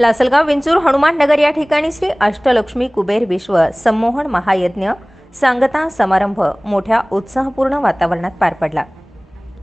लासलगाव विंचूर हनुमान नगर या ठिकाणी श्री अष्टलक्ष्मी कुबेर विश्व संमोहन महायज्ञ सांगता समारंभ मोठ्या उत्साहपूर्ण वातावरणात पार पडला.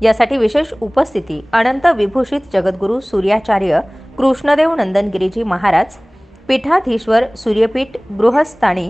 यासाठी विशेष उपस्थिती अनंत विभूषित जगद्गुरू सूर्याचार्य कृष्णदेव नंदनगिरीजी महाराज पीठाधीश्वर सूर्यपीठ गृहस्थानी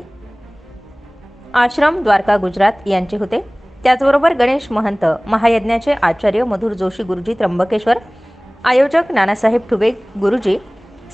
आश्रम द्वारका गुजरात यांचे होते. त्याचबरोबर गणेश महंत महायज्ञाचे आचार्य मधुर जोशी गुरुजी त्र्यंबकेश्वर आयोजक नानासाहेब ठुबे गुरुजी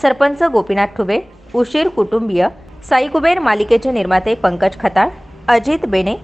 सरपंच गोपीनाथ ठुबे उशीर कुटुंबीय साई कुबेर मालिकेचे निर्माते पंकज खताळ अजित बेने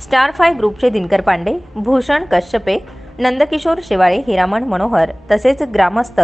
स्टार फाय ग्रुपचे दिनकर पांडे भूषण कश्यपे नंदकिशोर शेवाळे हिरामण मनोहर तसेच ग्रामस्थ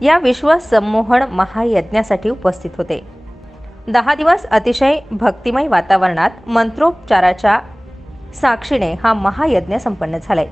या विश्व संमोहन महायज्ञासाठी उपस्थित होते. दहा दिवस अतिशय भक्तिमय वातावरणात मंत्रोपचाराच्या साक्षीने हा महायज्ञ संपन्न झालाय.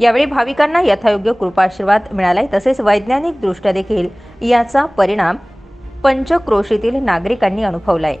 यावेळी भाविकांना यथायोग्य कृपाशीर्वाद मिळालाय तसेच वैज्ञानिक दृष्ट्या देखील याचा परिणाम पंचक्रोशीतील नागरिकांनी अनुभवलाय.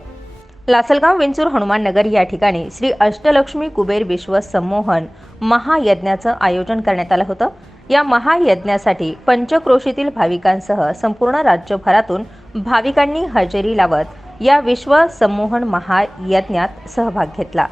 लासलगाव विंचूर हनुमान नगर या ठिकाणी श्री अष्टलक्ष्मी कुबेर विश्व संमोहन महायज्ञाचं आयोजन करण्यात आलं होतं. या महायज्ञासाठी पंचक्रोशीतील भाविकांसह संपूर्ण राज्यभरातून भाविकांनी हजेरी लावत या विश्व संमोहन महायज्ञात सहभाग घेतला.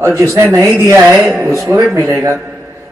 और जिसने नहीं दिया है, उसको भी मिलेगा।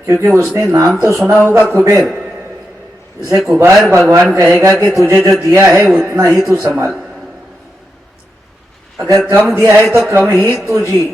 क्योंकि उसने नाम तो सुना होगा कुबेर। इसे कुबेर भगवान कहेगा कि तुझे जो दिया है, उतना ही तू संभाल। अगर कम दिया है तो कम ही तू जी।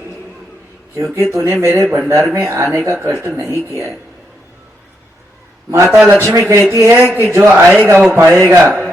क्योंकि तूने मेरे भंडार में आने का कष्ट नहीं किया है। माता लक्ष्मी कहती है कि जो आएगा, वो पाएगा।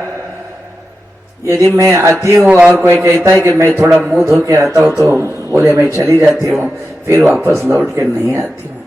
यदि मैं आती हूँ और कोई कहता है कि मैं थोड़ा मुंह धो के आता हूँ तो बोले मैं चली जाती हूँ। फिर वापस लौट के नहीं आती हूँ।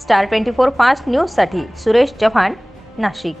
स्टार ट्वेंटी फोर फास्ट न्यूजसाठी सुरेश चव्हाण नाशिक।